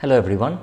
Hello everyone.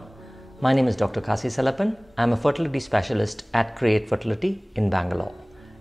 My name is Dr. Kasi Salapan. I'm a fertility specialist at Create Fertility in Bangalore.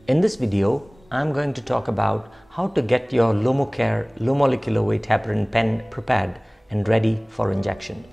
In this video, I'm going to talk about how to get your Lomocare low molecular weight heparin pen prepared and ready for injection.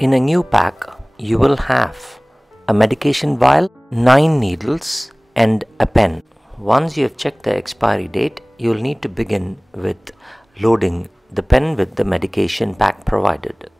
In a new pack, you will have a medication vial, 9 needles, and a pen. Once you have checked the expiry date, you'll need to begin with loading the pen with the medication pack provided.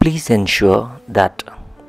Please ensure that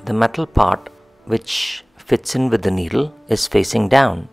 the metal part which fits in with the needle is facing down.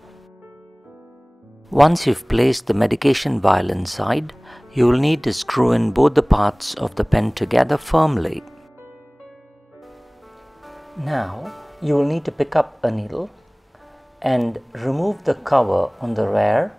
Once you've placed the medication vial inside, you will need to screw in both the parts of the pen together firmly. Now, you will need to pick up a needle and remove the cover on the rear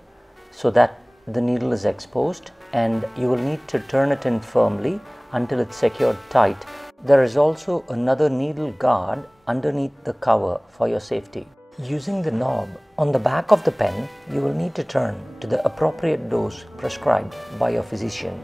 so that the needle is exposed and you will need to turn it in firmly until it's secured tight there is also another needle guard underneath the cover for your safety. Using the knob on the back of the pen, you will need to turn to the appropriate dose prescribed by your physician.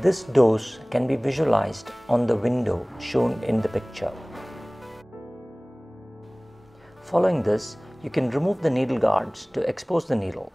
This dose can be visualized on the window shown in the picture. Following this, you can remove the needle guards to expose the needle.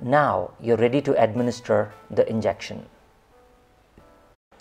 Now you're ready to administer the injection.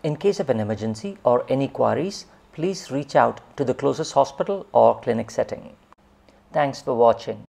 In case of an emergency or any queries, please reach out to the closest hospital or clinic setting. Thanks for watching.